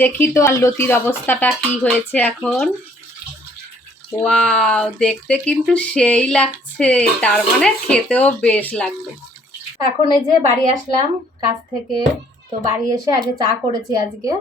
দেখি তো আর লতির অবস্থাটা কি হয়েছে এখন। ওয়াও, দেখতে কিন্তু সেই লাগছে, তার মানে খেতেও বেশ লাগবে। এখন এই যে বাড়ি আসলাম কাজ থেকে, তো বাড়ি এসে আগে চা করেছি আজকে।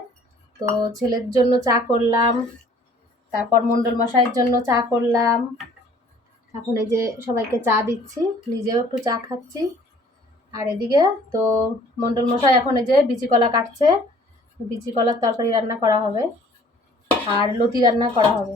তো ছেলের জন্য চা করলাম, তারপর মণ্ডল মশাইয়ের জন্য চা করলাম। এখন এই যে সবাইকে চা দিচ্ছি, নিজেও একটু চা খাচ্ছি। আর এদিকে তো মণ্ডল মশাই এখন এই যে বিচি কলা কাটছে বিচি কলার তরকারি রান্না করা হবে আর লতি রান্না করা হবে।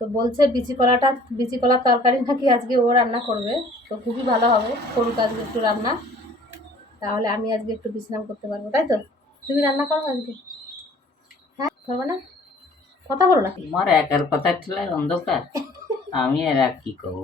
তো বলছে বিচি কলাটা বিচি কলার তরকারি নাকি আজকে ও রান্না করবে। তো খুবই ভালো হবে করুক আজকে একটু রান্না। তাহলে আমি আজকে একটু বিশ্রাম করতে পারব তাই তো? তুমি রান্না করো আজকে। হ্যাঁ করব না? কথা বলো না। তোমার একার কথা ঠেলায় অন্ধকার আমি আর এক কি করব?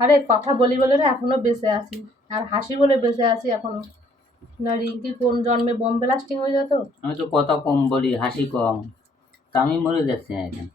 আরে কথা বলি বলে না এখনও বেঁচে আছি। আর হাসি বলে বেঁচে আছি এখনও। না রিঙ্কি কোন জন্মে বম ব্লাস্টিং হয়ে যেত? আমি তো কথা কম বলি হাসি কম। তা আমি মরে যাচ্ছি এখন।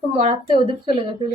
তো মরাতে ওদিক চলে গেছিল।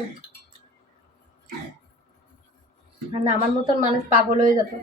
আর না আমার মতন মানুষ পাগল হয়ে যেত।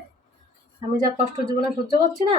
আমি যা কষ্ট জীবনে সহ্য করছি না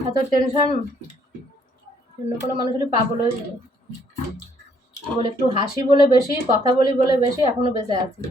এত টেনশন অন্য কোনো মানুষ হলে পাগল হয়ে যেত বলে একটু হাসি বলে বেশি কথা বলি বলে বেশি এখনও বেঁচে আছি।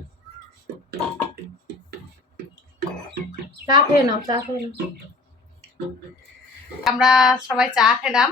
চা চা আমরা সবাই চা খেলাম।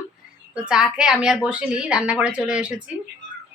তো চা খেয়ে আমি আর বসিনি, রান্নাঘরে চলে এসেছি।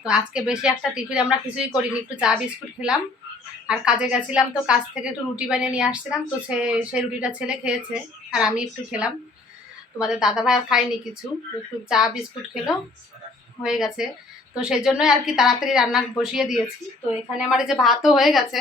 তো আজকে বেশি একটা টিফিন আমরা কিছুই করিনি, একটু চা বিস্কুট খেলাম। আর কাজে গেছিলাম তো, কাজ থেকে একটু রুটি বানিয়ে নিয়ে আসছিলাম। তো সে সেই রুটিটা ছেলে খেয়েছে, আর আমি একটু খেলাম। তোমাদের দাদা ভাই আর খাইনি কিছু, একটু চা বিস্কুট খেলো, হয়ে গেছে। তো সেই জন্যই আর কি তাড়াতাড়ি রান্না বসিয়ে দিয়েছি। তো এখানে আমার এই যে ভাতও হয়ে গেছে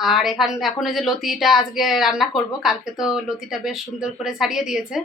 আর এখান, এখন যে লতিটা আজকে রান্না করব, কালকে তো লতিটা বেশ সুন্দর করে ছাড়িয়ে দিয়েছে।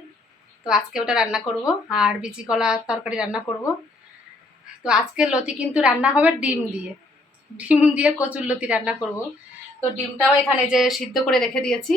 তো আজকে ওটা রান্না করব, আর বিচি কলা তরকারি রান্না করব। তো আজকে লতি কিন্তু রান্না হবে ডিম দিয়ে। ডিম দিয়ে কচুর লতি রান্না করব। তো ডিমটাও এখানে যে সিদ্ধ করে রেখে দিয়েছি।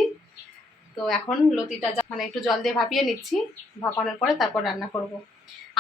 তো এখন লতিটা মানে একটু জল দিয়ে ভাপিয়ে নিচ্ছি, ভাপানোর পরে তারপর রান্না করব।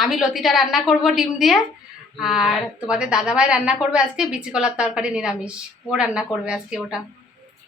আমি লতিটা রান্না করব ডিম দিয়ে আর তোমাদের দাদাভাই রান্না করবে আজকে? বিচি কলার তরকারি নিরামিষ। ও রান্না করবে আজকে ওটা।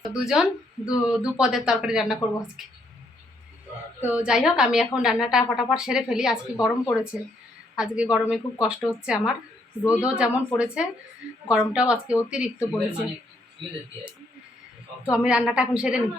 তো দুজন দু দু পদের তরকারি রান্না করব আজকে। তো যাই হোক আমি এখন রান্নাটা ফটাফট সেরে ফেলি। আজকে গরম পড়েছে। আজকে গরমে খুব কষ্ট হচ্ছে আমার। রোদও যেমন পড়েছে গরমটাও আজকে অতিরিক্ত পড়েছে। তো আমি রান্নাটা এখন সেরে নিই।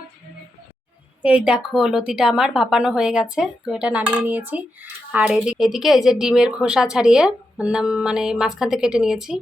এই দেখো লতিটা আমার ভাপানো হয়ে গেছে, তো এটা নামিয়ে নিয়েছি। আর এদিকে এদিকে এই যে ডিমের খোসা ছাড়িয়ে মানে মাঝখান থেকে কেটে নিয়েছি।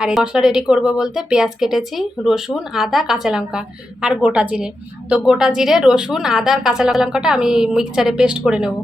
আর এই মশলা রেডি করব বলতে পেঁয়াজ কেটেছি, রসুন, আদা, কাঁচা লঙ্কা আর গোটা জিরে। তো গোটা জিরে, রসুন, আদা আর কাঁচা লঙ্কাটা আমি মিক্সচারে পেস্ট করে নেব।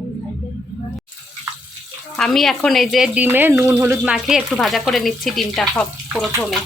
আমি এখন এই যে ডিমে নুন, হলুদ মাখিয়ে একটু ভাজা করে নিচ্ছি ডিমটা সব প্রথমে।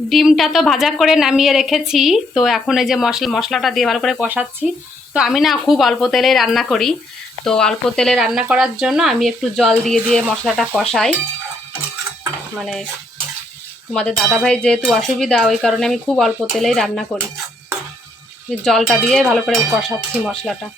ডিমটা তো ভাজা করে নামিয়ে রেখেছি, তো এখন এই যে মশলা, মশলাটা দিয়ে ভালো করে কষাচ্ছি। তো আমি না খুব অল্প তেলে রান্না করি। তো অল্প তেলে রান্না করার জন্য আমি একটু জল দিয়ে দিয়ে মশলাটা কষাই। মানে তোমাদের দাদাভাই যেহেতু অসুবিধা, ওই কারণে আমি খুব অল্প তেলেই রান্না করি। জলটা দিয়ে ভালো করে কষাচ্ছি মশলাটা।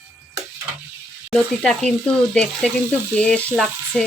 লতিটা কিন্তু দেখতে কিন্তু বেশ লাগছে।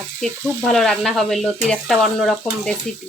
আজকে খুব ভালো রান্না হবে, লতির একটা অন্যরকম রেসিপি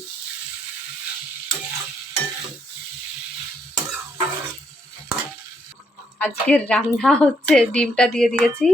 আজকের রান্না হচ্ছে ডিমটা দিয়ে দিয়েছি।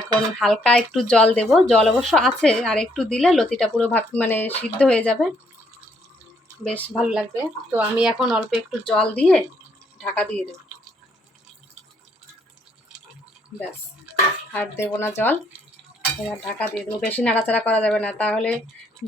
এখন হালকা একটু জল দেব। জল অবশ্য আছে, আর একটু দিলে লতিটা পুরো ভাব মানে সিদ্ধ হয়ে যাবে। বেশ ভালো লাগবে। তো আমি এখন অল্প একটু জল দিয়ে ঢাকা দিয়ে দেব। ব্যাস, আর দেবো না জল। এবার ঢাকা দিয়ে দেবো। বেশি নাড়াচাড়া করা যাবে না, তাহলে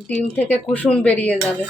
ডিম থেকে কুসুম বেরিয়ে যাবে।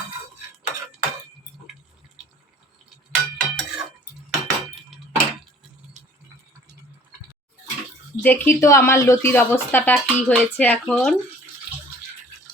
দেখি তো আমার লতির অবস্থাটা কি হয়েছে এখন।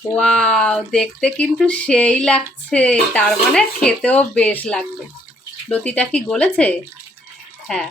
ওয়াও, দেখতে কিন্তু সেই লাগছে। তার মানে খেতেও বেশ লাগবে। লতিটা কি গলেছে? হ্যাঁ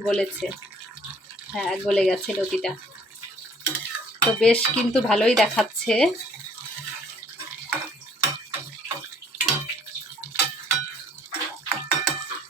গলেছে। হ্যাঁ গলে গেছে লতিটা। তো বেশ কিন্তু ভালোই দেখাচ্ছে।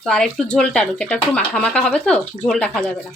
তো আর একটু ঝোল টানুক এটা একটু মাখা মাখা হবে তো? ঝোল রাখা যাবে না।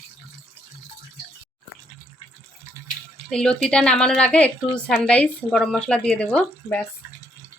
এই লতিটা নামানোর আগে একটু সানরাইজ গরম মশলা দিয়ে দেবো, ব্যাস।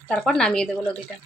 তারপর নামিয়ে দেবো লতিটা।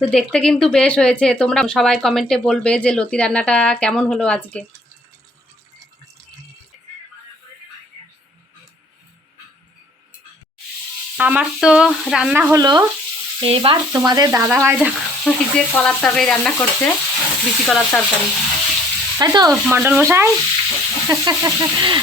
তো দেখতে কিন্তু বেশ হয়েছে। তোমরা সবাই কমেন্টে বলবে যে লতি রান্নাটা কেমন হলো আজকে। আমার তো রান্না হলো। এবার তোমাদের দাদা ভাই দেখো যে কলার তরকারি রান্না করছে, বিচি কলার তরকারি। তাই তো মণ্ডল মশাই?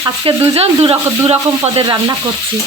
আজকে দুজন দু রকম দু রকম পদের রান্না করছি।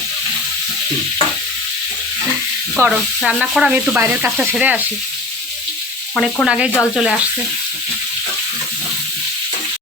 করো, রান্না করো, আমি একটু বাইরের কাজটা সেরে আসি। অনেকক্ষণ আগেই জল চলে আসছে।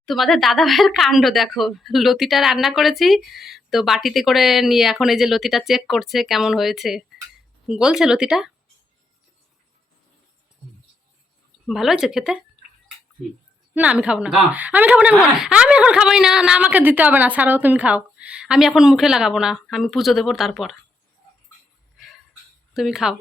তোমাদের দাদা ভাইয়ের কাণ্ড দেখো। লতিটা রান্না করেছি, তো বাটিতে করে নিয়ে এখন এই যে লতিটা চেক করছে, কেমন হয়েছে। গলছে লতিটা? ভালো হয়েছে খেতে। না আমি খাব না। আমি খাব না আমি খাব না। আমি এখন খাবোই না না আমাকে দিতে হবে না। ছাড়াও তুমি খাও। আমি এখন মুখে লাগাবো না। আমি পুজো দেবো তারপর। তুমি খাও।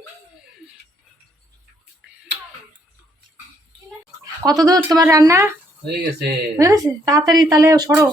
কত দূর তোমার রান্না? হয়ে গেছে। হয়ে গেছে? তাড়াতাড়ি তাহলে সরো।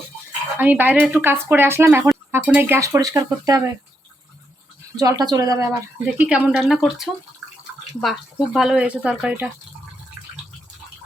আমি বাইরে একটু কাজ করে আসলাম এখন এখন এই গ্যাস পরিষ্কার করতে হবে। জলটা চলে যাবে আবার। দেখি কেমন রান্না করছ। বাহ খুব ভালো হয়েছে তরকারিটা।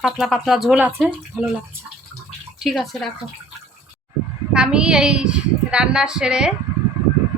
পাতলা পাতলা ঝোল আছে, ভালো লাগছে। ঠিক আছে, রাখো। আমি এই রান্না সেরে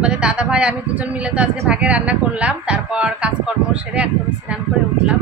মানে দাদা ভাই আমি দুজন মিলে তো আজকে ভাগে রান্না করলাম, তারপর কাজকর্ম সেরে একদম স্নান করে উঠলাম।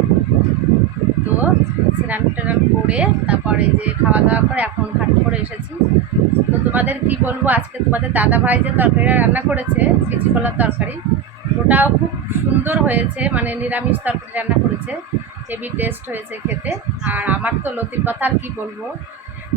তো স্নান টান করে, তারপর এই যে খাওয়া দাওয়া করে এখন ঘাট করে এসেছি। তো তোমাদের কি বলব, আজকে তোমাদের দাদা ভাই যে তরকারিটা রান্না করেছে কলার তরকারি, ওটাও খুব সুন্দর হয়েছে মানে নিরামিষ তরকারি রান্না করেছে। হেভি টেস্ট হয়েছে খেতে। আর আমার তো লতির কথা আর কী বলব?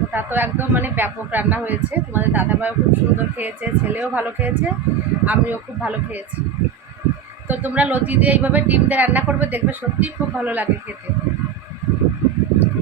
ওটা তো একদম মানে ব্যাপক রান্না হয়েছে। তোমাদের দাদা ভাইও খুব সুন্দর খেয়েছে, ছেলেও ভালো খেয়েছে, আমিও খুব ভালো খেয়েছি। তো তোমরা লতি দিয়ে এইভাবে ডিম দিয়ে রান্না করবে, দেখবে সত্যিই খুব ভালো লাগে খেতে।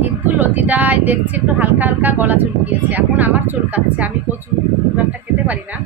কিন্তু লতিটা দেখছি একটু হালকা হালকা গলা চুলকিয়েছে। এখন আমার চুলকাচ্ছে। আমি কচু খুব একটা খেতে পারি না।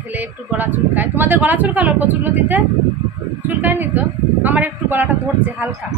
খেলে একটু গলা চুলকায়। তোমাদের গলা চুলকালো কচুর লতিতে? চুলকায়নি তো? আমার একটু গলাটা ধরছে হালকা।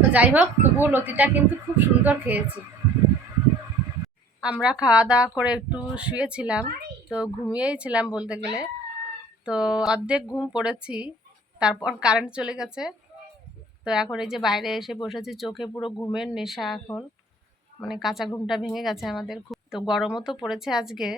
তো যাই হোক, তবুও লতিটা কিন্তু খুব সুন্দর খেয়েছি। আমরা খাওয়া দাওয়া করে একটু শুয়েছিলাম, তো ঘুমিয়েই ছিলাম বলতে গেলে। তো অর্ধেক ঘুম পড়েছি, তারপর কারেন্ট চলে গেছে। তো এখন এই যে বাইরে এসে বসেছি, চোখে পুরো ঘুমের নেশা এখন। মানে কাঁচা ঘুমটা ভেঙে গেছে আমাদের খুব। তো গরমও তো পড়েছে আজকে,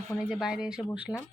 এখন এই যে বাইরে এসে বসলাম।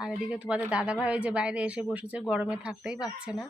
আর এদিকে তোমাদের দাদাভাই ওই যে বাইরে এসে বসেছে, গরমে থাকতেই পারছে না।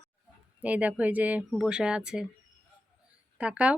এই দেখো, এই যে বসে আছে। তাকাও।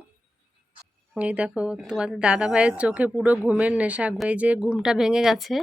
এই দেখো, তোমাদের দাদা ভাইয়ের চোখে পুরো ঘুমের নেশা। এই যে ঘুমটা ভেঙে গেছে,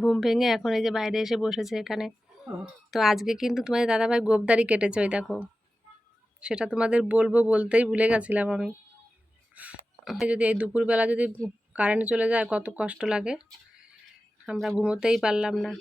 ঘুম ভেঙে এখন এই যে বাইরে এসে বসেছে এখানে। তো আজকে কিন্তু তোমাদের দাদা ভাই গোবদারি কেটেছে, ওই দেখো। সেটা তোমাদের বলব বলতেই ভুলে গেছিলাম আমি। যদি এই দুপুরবেলা যদি কারেন্ট চলে যায়, কত কষ্ট লাগে। আমরা ঘুমোতেই পারলাম না।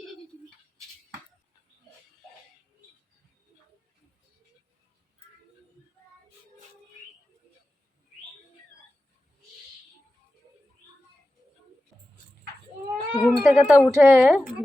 ঘুম থেকে তো উঠে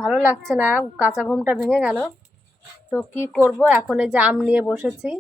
ভালো লাগছে না, কাঁচা ঘুমটা ভেঙে গেল। তো কি করব, এখন এই যে আম নিয়ে বসেছি।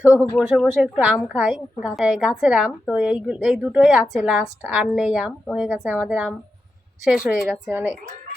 তো বসে বসে একটু আম খাই গাছের আম। তো এই এই দুটোই আছে লাস্ট আর নেই আম। হয়ে গেছে আমাদের আম, শেষ হয়ে গেছে মানে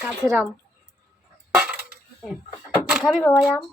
গাছের আম। খাবি বাবাই আম?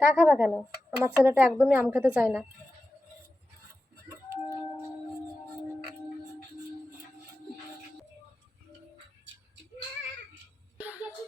তা খাবে কেন? আমার ছেলেটা একদমই আম খেতে চায় না।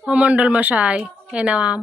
ও মশাই এ নাও আম।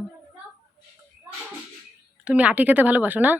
তুমি আটি খেতে ভালোবাসো না?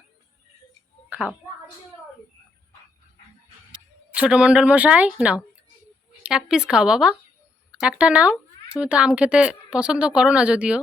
খাও। ছোট মণ্ডল মশাই, নাও। এক পিস খাও বাবা। একটা নাও। তুমি তো আম খেতে পছন্দ করো না যদিও।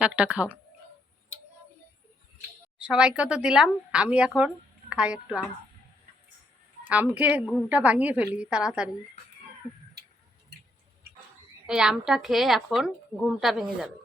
একটা খাও। সবাইকে তো দিলাম, আমি এখন খাই একটু আম। আম খেয়ে ঘুমটা ভাঙিয়ে ফেলি, তাড়াতাড়ি। এই আমটা খেয়ে এখন ঘুমটা ভেঙে যাবে।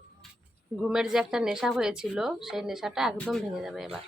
ঘুমের যে একটা নেশা হয়েছিল, সেই নেশাটা একদম ভেঙে যাবে এবার।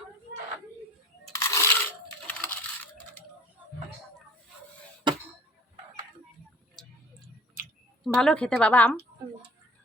ভালো খেতে বাবা আম?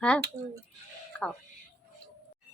হ্যাঁ? খাও।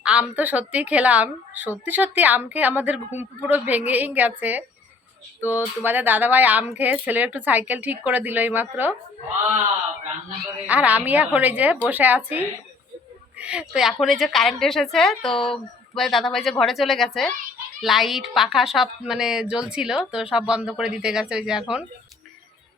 আম তো সত্যি খেলাম। সত্যি সত্যি আম খেয়ে আমাদের ঘুম পুরো ভেঙেই গেছে। তো তোমাদের দাদাভাই আম খেয়ে ছেলের একটু সাইকেল ঠিক করে দিল এই মাত্র আর আমি এখন এই যে বসে আছি। তো এখন এই যে কারেন্ট এসেছে তো তোমাদের দাদাভাই যে ঘরে চলে গেছে লাইট পাখা সব মানে জ্বলছিল তো সব বন্ধ করে দিতে গেছে ওই যে এখন।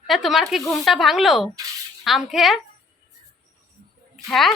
তোমার কি ঘুমটা ভাঙলো? আম খেয়ে? হ্যাঁ?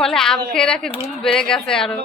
বলে আম খেয়ে নাকি ঘুম বেড়ে গেছে আরও।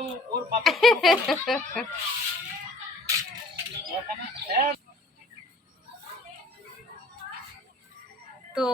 তো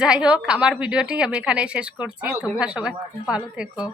যাই হোক আমার ভিডিওটি আমি এখানে শেষ করছি। তোমরা সবাই খুব ভালো থেকো।